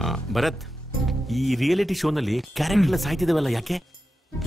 ಆ, ಭರತ್ ಈ ರಿಯಾಲಿಟಿ ಶೋನಲ್ಲಿ ಕ್ಯಾರೆಕ್ಟರ್ ಸಾಯ್ತಿದಾವಲ್ಲ ಯಾಕೆ?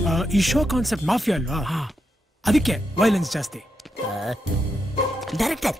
ಆ, ಈ ಶೋ ಕಾನ್ಸೆಪ್ಟ್ ಮಾಫಿಯಾ ಅಲ್ವಾ? ಅದಕ್ಕೆ ವೈಲೆನ್ಸ್ ಜಾಸ್ತಿ. ಡೈರೆಕ್ಟರ್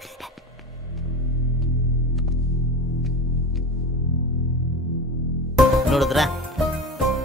ನೋಡಿದ್ರ?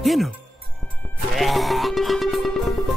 ಏನು?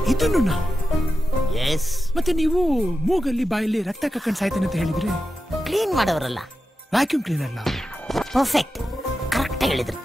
ಇದನ್ನು ನಾವು ಎಸ್ ಮತ್ತೆ ನೀವು ಮೂಗಲ್ಲಿ ಬಾಯಲ್ಲಿ ರಕ್ತ ಕಕ್ಕಂಡ್ ಸಾಯ್ತೇನೆ ಅಂತ ಹೇಳಿದ್ರಿ? ಕ್ಲೀನ್ ಮಾಡೋರಲ್ಲ. ವ್ಯಾಕ್ಯೂಮ್ ಕ್ಲೀನರ್ ಅಲ್ಲ? ಪರ್ಫೆಕ್ಟ್ ಕರೆಕ್ಟ್ ಹೇಳಿದ್ರು.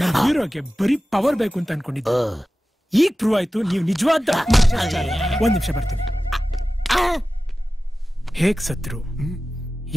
ನಾನು ಹೀರೋಗೆ ಬರೀ ಪವರ್ ಬೇಕು ಅಂತ ಅನ್ಕೊಂಡಿದ್ದೆ. ಈಗ ಪ್ರೂವ್ ಆಯ್ತು ನೀವು ನಿಜವಾದ ಒಂದ್ ನಿಮಿಷ ಬರ್ತೀನಿ. ಹೇಗ್ ಸತ್ರು?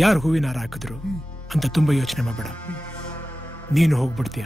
ಯಾರು ಹೂವಿನ ಹಾರ ಹಾಕಿದ್ರು? ಅಂತ ತುಂಬಾ ಯೋಚನೆ ಮಾಡಬೇಡ. ನೀನು ಹೋಗ್ಬಿಡ್ತೀಯ?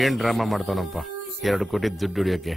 ಏನ್ ಡ್ರಾಮಾ ಮಾಡ್ತಾನಪ್ಪ? ಎರಡು ಕೋಟಿ ದುಡ್ಡು ಹಿಡಿಯೋಕೆ.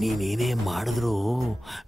ನೀನೇನೇ ಮಾಡಿದ್ರು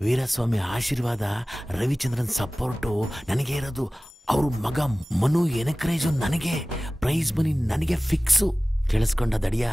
ವೀರಸ್ವಾಮಿ ಆಶೀರ್ವಾದ ರವಿಚಂದ್ರನ್ ಸಪೋರ್ಟು ನನಗೆ ಇರೋದು. ಅವ್ರ ಮಗ ಮನು ಎನಕ್ರೈಸು ನನಗೆ. ಪ್ರೈಸ್ ಮನಿ ನನಗೆ ಫಿಕ್ಸು ಕೇಳಿಸ್ಕೊಂಡ ದಡಿಯ.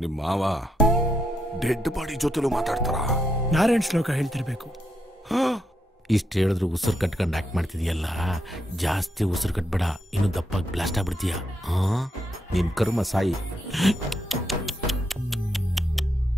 ನಿಮ್ಮ ಮಾವ ಡೆಡ್ ಬಾಡಿ ಜೊತೆಲೂ ಮಾತಾಡ್ತಾರ? ನಾರಾಯಣ್ ಶ್ಲೋಕ ಹೇಳ್ತಿರ್ಬೇಕು. ಇಷ್ಟು ಹೇಳಿದ್ರು ಉಸಿರು ಕಟ್ಕೊಂಡು ಆಕ್ಟ್ ಮಾಡ್ತಿದೀಯಲ್ಲ? ಜಾಸ್ತಿ ಉಸಿರು ಕಟ್ಬೇಡ ಇನ್ನು ದಪ್ಪಾಗಿ ಬ್ಲಾಸ್ಟ್ ಆಗ್ಬಿಡ್ತೀಯ? ಹಾಂ ನಿನ್ನ ಕರ್ಮ ಸಾಯಿ.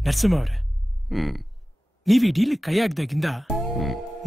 ನರಸಿಂಹ ಅವರೇ ನೀವು ಈ ಡೀಲಿ ಕೈ ಹಾಕ್ದಾಗಿಂದ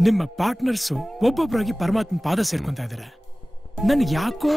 ನಿಮ್ಮ ಪಾರ್ಟ್ನರ್ಸ್ ಒಬ್ಬೊಬ್ಬರಾಗಿ ಪರಮಾತ್ಮ ಪಾದ ಸೇರ್ಕೊಂತ ಇದಾರೆ. ನನಗೆ ಯಾಕೋ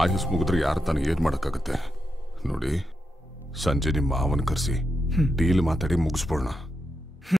ಆಯುಸ್ ಮುಗಿದ್ರೆ ಯಾರು ತಾನು ಏನ್ ಮಾಡಕ್ಕಾಗತ್ತೆ? ನೋಡಿ ಸಂಜೆ ನಿಮ್ಮ ಮಾವನ ಕರೆಸಿ. ಡೀಲ್ ಮಾತಾಡಿ ಮುಗಿಸ್ಬೋಣ.